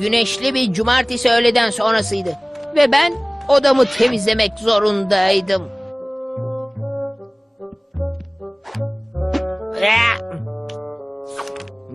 güneşli bir cumartesi öğleden sonrasıydı. Ve ben odamı temizlemek zorundaydım.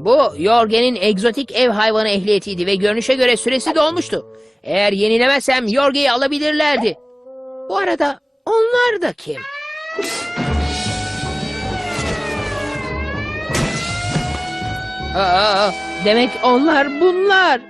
Bu Yorge'nin egzotik ev hayvanı ehliyetiydi ve görünüşe göre süresi dolmuştu. Eğer yenilemezsem Yorge'yi alabilirlerdi. Bu arada onlar da kim? Aa, demek onlar bunlar.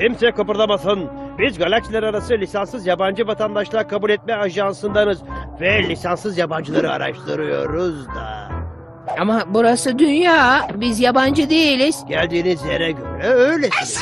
Kimse kıpırdamasın. Biz galaksiler arası lisanssız yabancı vatandaşlar kabul etme ajansındanız. Ve lisanssız yabancıları araştırıyoruz da. Ama burası dünya. Biz yabancı değiliz. Geldiğiniz yere göre öylesiniz.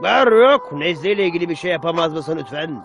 Var yok. Nezleyle ilgili bir şey yapamaz mısın lütfen?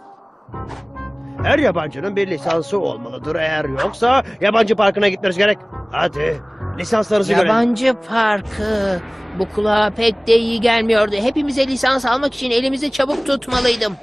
Her yabancının bir lisansı olmalıdır. Eğer yoksa yabancı parkına gitmeniz gerek. Hadi lisanslarınızı görelim. Yabancı parkı. Bu kulağa pek de iyi gelmiyordu. Hepimize lisans almak için elimizi çabuk tutmalıydım.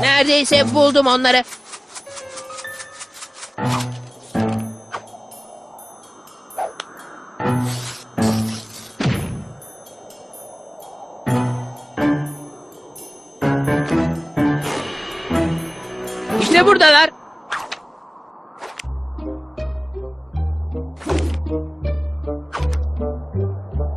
Neredeyse buldum onları. İşte buradalar.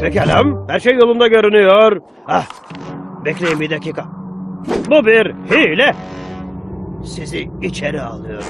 Pekala. Her şey yolunda görünüyor. Ah, bekleyin bir dakika. Bu bir hile. Sizi içeri alıyorum.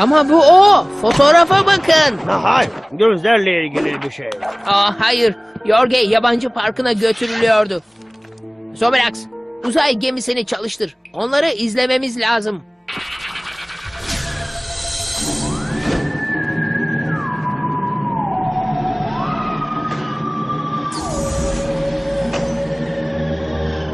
Ama bu o. Fotoğrafa bakın. Ha, hayır, gözlerle ilgili bir şey. Aa, hayır. Yorge yabancı parkına götürülüyordu. Soberax, uzay gemisini çalıştır. Onları izlememiz lazım. Thank you.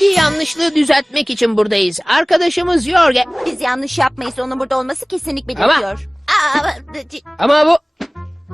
Bir yanlışlığı düzeltmek için buradayız. Arkadaşımız Yorge. Biz yanlış yapmayız. Onun burada olması kesinlikle Ama- gerekiyor. Aa, c- Ama bu...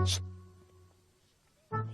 Şşt!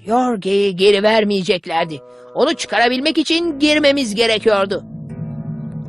Yorge'yi geri vermeyeceklerdi. Onu çıkarabilmek için girmemiz gerekiyordu.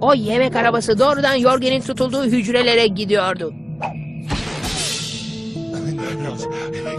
O yemek arabası doğrudan Yorge'nin tutulduğu hücrelere gidiyordu.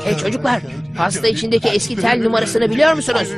Hey çocuklar, pasta içindeki eski tel numarasını biliyor musunuz?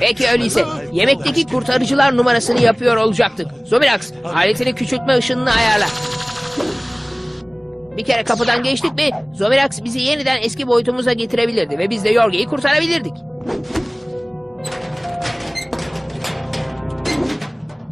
Peki öyleyse yemekteki kurtarıcılar numarasını yapıyor olacaktık. Zobirax aletini küçültme ışınını ayarla. Bir kere kapıdan geçtik mi Zobirax bizi yeniden eski boyutumuza getirebilirdi ve biz de Yorge'yi kurtarabilirdik.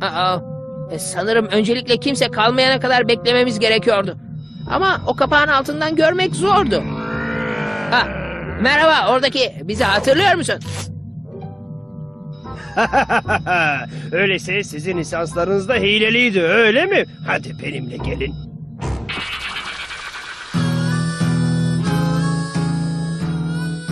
Aa, e, sanırım öncelikle kimse kalmayana kadar beklememiz gerekiyordu. Ama o kapağın altından görmek zordu. Ha, merhaba oradaki bizi hatırlıyor musun? Öyleyse sizin lisanslarınız da hileliydi öyle mi? Hadi benimle gelin.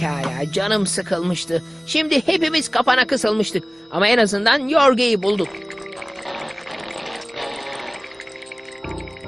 Pekala canım sıkılmıştı. Şimdi hepimiz kapana kısılmıştık. Ama en azından Yorge'yi bulduk.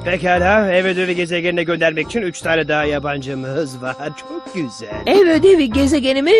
Pekala ev ödevi gezegenine göndermek için üç tane daha yabancımız var. Çok güzel. Ev ödevi gezegeni mi?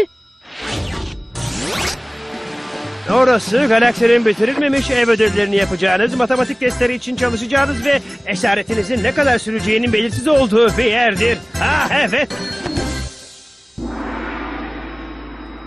Orası galaksinin bitirilmemiş ev ödevlerini yapacağınız, matematik testleri için çalışacağınız ve esaretinizin ne kadar süreceğinin belirsiz olduğu bir yerdir. Ah evet.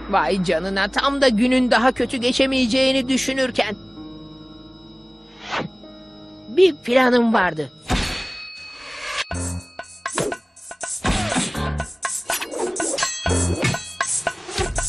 Vay canına tam da günün daha kötü geçemeyeceğini düşünürken. Bir planım vardı.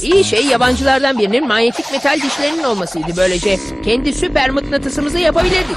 İyi şey yabancılardan birinin manyetik metal dişlerinin olmasıydı. Böylece kendi süper mıknatısımızı yapabilirdik.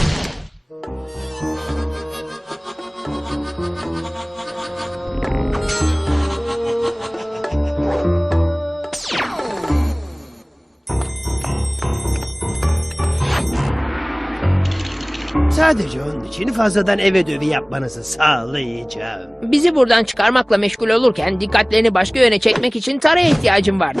Sadece onun için fazladan ev ödevi yapmanızı sağlayacağım. Bizi buradan çıkarmakla meşgul olurken dikkatlerini başka yöne çekmek için taraya ihtiyacım vardı.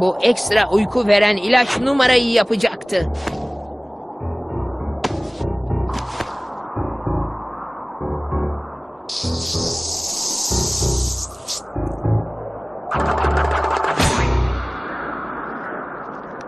Bu ekstra uyku veren ilaç numarayı yapacaktı.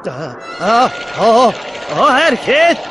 Ah, ah, ah, ah herkes uh,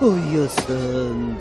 uyusun.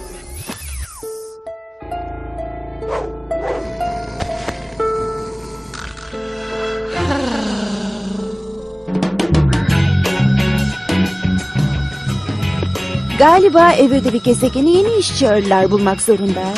Galiba ev ödevi gezegeni yeni işçi ölüler bulmak zorunda.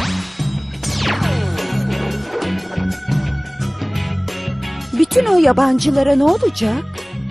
Bütün o yabancılara ne olacak?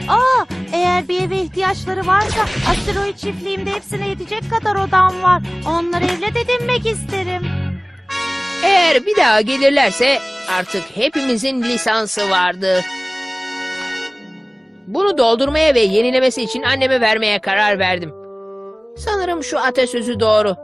Aa, eğer bir eve ihtiyaçları varsa asteroid çiftliğimde hepsine yetecek kadar odam var. Onları evlat edinmek isterim. Eğer bir daha gelirlerse artık hepimizin lisansı vardı. Bunu doldurmaya ve yenilemesi için anneme vermeye karar verdim. Sanırım şu atasözü doğru.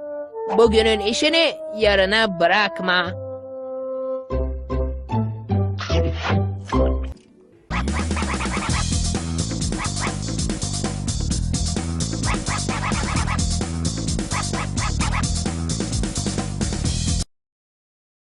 Bugünün işini yarına bırakma.